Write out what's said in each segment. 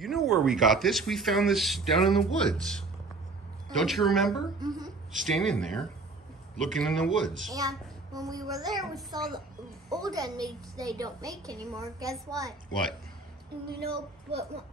You know where we got this? We found this down in the woods. Don't you remember? Mm-hmm. Standing there, looking in the woods. And when we were there, we saw the old endings they don't make anymore. Guess what? What? You know,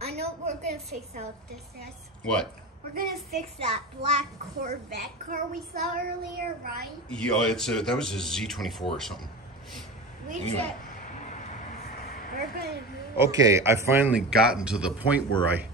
I know we're gonna fix out this is. What? We're gonna fix that black Corvette car we saw earlier, right? Yeah, it's a that was a Z24 or something. We Anyway. should. We're gonna. Okay, I've finally gotten to the point where I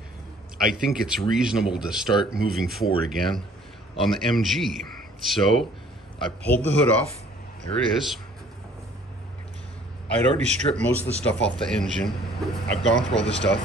I think it's reasonable to start moving forward again on the MG. So I pulled the hood off. There it is. I'd already stripped most of the stuff off the engine. I've gone through all the stuff.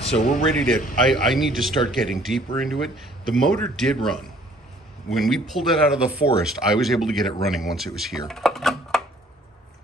So we're ready to I, I need to start getting deeper into it. The motor did run. When we pulled it out of the forest, I was able to get it running once it was here.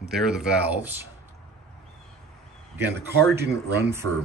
There are the valves. Again, the car didn't run for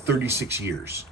36 years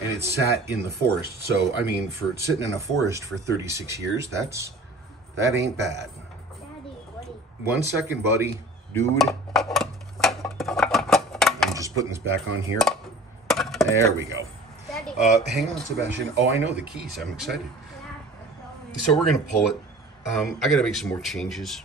and it sat in the forest. So, I mean, for sitting in a forest for 36 years, that's, that ain't bad. Daddy, what do you? One second, buddy, dude. I'm just putting this back on here. There we go. Uh, hang on, Sebastian. Oh, I know the keys. I'm excited. So we're gonna pull it. Um, I gotta make some more changes.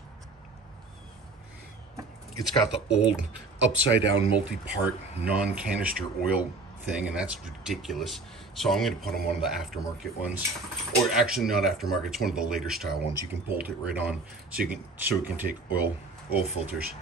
It's got the old upside down multi-part non-canister oil thing, and that's ridiculous. So I'm gonna put on one of the aftermarket ones, or actually not aftermarket. It's one of the later style ones. You can bolt it right on, so you can so it can take oil oil filters.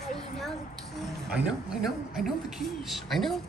Daddy, now the. I know, I know, I know the keys. I know.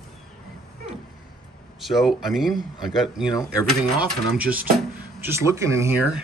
So, I mean, I got, you know, everything off and I'm just just looking in here.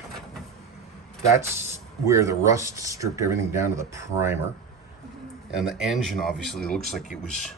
That's where the rust stripped everything down to the primer. And the engine obviously looks like it was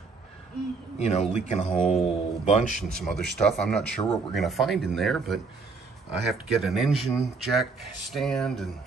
you know, leaking a whole bunch and some other stuff. I'm not sure what we're going to find in there, but I have to get an engine jack stand and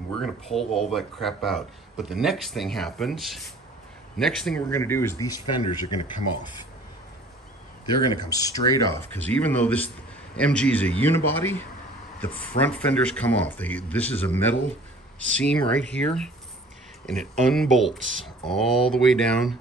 we're going to pull all that crap out. But the next thing happens, next thing we're going to do is these fenders are going to come off. They're going to come straight off because even though this MG is a unibody, the front fenders come off. They, this is a metal seam right here and it unbolts all the way down.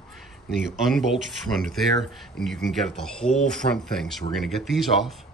And then you unbolt from under there and you can get at the whole front thing. So we're going to get these off.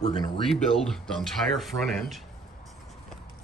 We're going to rebuild the entire front end.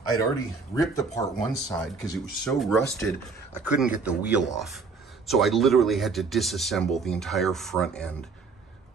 I'd already ripped apart one side because it was so rusted, I couldn't get the wheel off. So I literally had to disassemble the entire front end,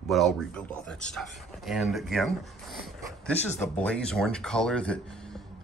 but I'll rebuild all that stuff. And again, this is the blaze orange color that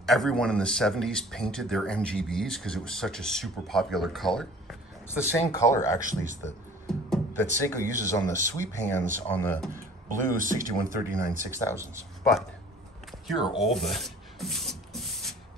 everyone in the 70s painted their MGBs because it was such a super popular color. It's the same color actually as the that Seiko uses on the sweep hands on the blue 6139 6000s. But here are all the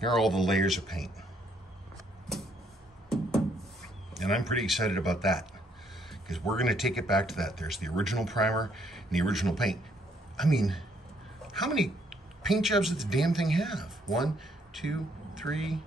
here are all the layers of paint. And I'm pretty excited about that because we're going to take it back to that. There's the original primer and the original paint. I mean, how many paint jobs that the damn thing have? One, two, three,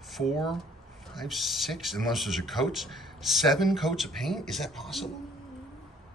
four, five, six, unless there's a coats. Seven coats of paint? Is that possible?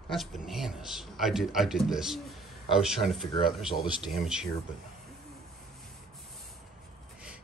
That's bananas. I did I did this. I was trying to figure out there's all this damage here, but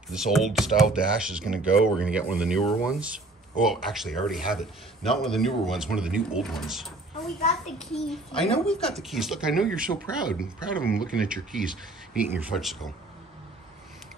this old style dash is gonna go. We're gonna get one of the newer ones. Oh, actually, I already have it. Not one of the newer ones, one of the new old ones. And we got the key. I know we've got the keys. Look, I know you're so proud. I'm proud of them looking at your keys, eating your fudgesicle.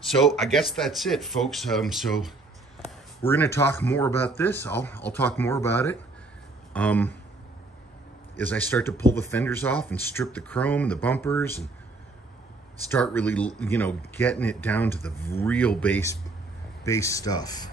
So I guess that's it, folks. Um, so we're gonna talk more about this. I'll I'll talk more about it. Um, as I start to pull the fenders off and strip the chrome and the bumpers and start really, you know, getting it down to the real base base stuff.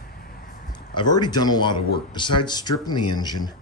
I've already done a lot of work. Besides stripping the engine,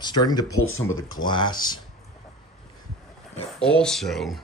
starting to pull some of the glass. Also,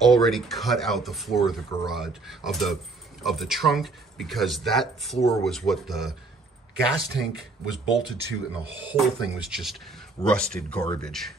already cut out the floor of the garage of the of the trunk because that floor was what the gas tank was bolted to and the whole thing was just rusted garbage.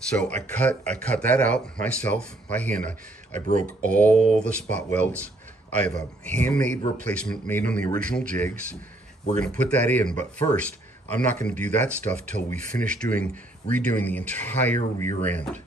So I cut I cut that out myself by hand. I, I broke all the spot welds. I have a handmade replacement made on the original jigs. We're gonna put that in, but first, I'm not gonna do that stuff till we finish doing redoing the entire rear end.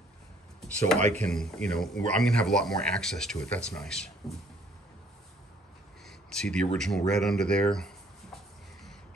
So I can, you know, I'm gonna have a lot more access to it. That's nice. See the original red under there?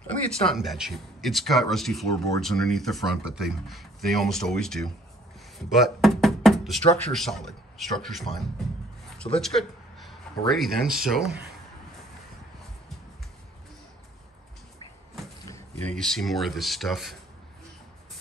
I mean, it's not in bad shape. It's got rusty floorboards underneath the front, but they they almost always do. But the structure's solid. Structure's fine. So that's good. Alrighty then, so you know, you see more of this stuff.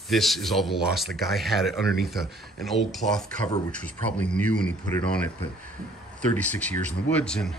This is all the loss. The guy had it underneath a, an old cloth cover, which was probably new when he put it on it, but 36 years in the woods, and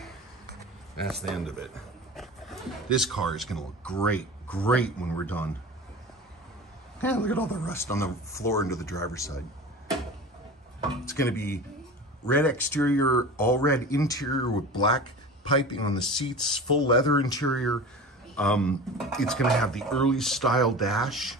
that's the end of it. This car is gonna look great, great when we're done. Yeah, look at all the rust on the floor into the driver's side. It's gonna be red exterior, all red interior with black piping on the seats, full leather interior. Um, it's gonna have the early style dash,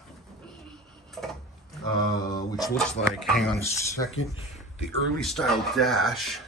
uh, which looks like, hang on a second, the early style dash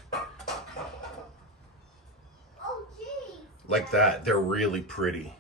like that. They're really pretty.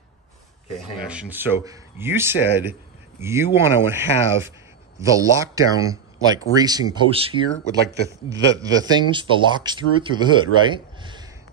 Okay, hang on. And So you said you want to have the lockdown like racing posts here with like the the the things, the locks through through the hood, right?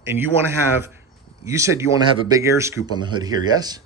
And you want to have you said you want to have a big air scoop on the hood here, yes?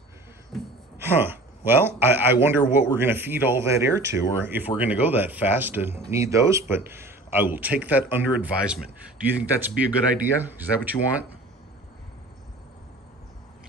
Huh. Well, I, I wonder what we're going to feed all that air to, or if we're going to go that fast and need those. But I will take that under advisement. Do you think that's be a good idea? Is that what you want?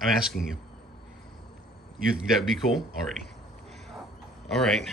I'm asking you. You think that'd be cool? Alrighty. All right.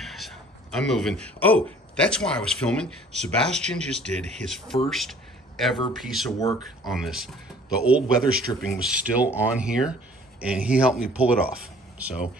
I'm moving. Oh, that's why I was filming. Sebastian just did his first ever piece of work on this. The old weather stripping was still on here, and he helped me pull it off. So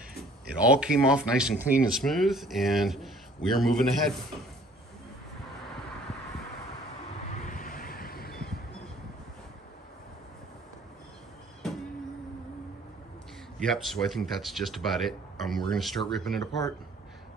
it all came off nice and clean and smooth, and we are moving ahead. Yep, so I think that's just about it. Um, we're gonna start ripping it apart.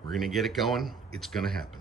We're gonna get it going. It's gonna happen.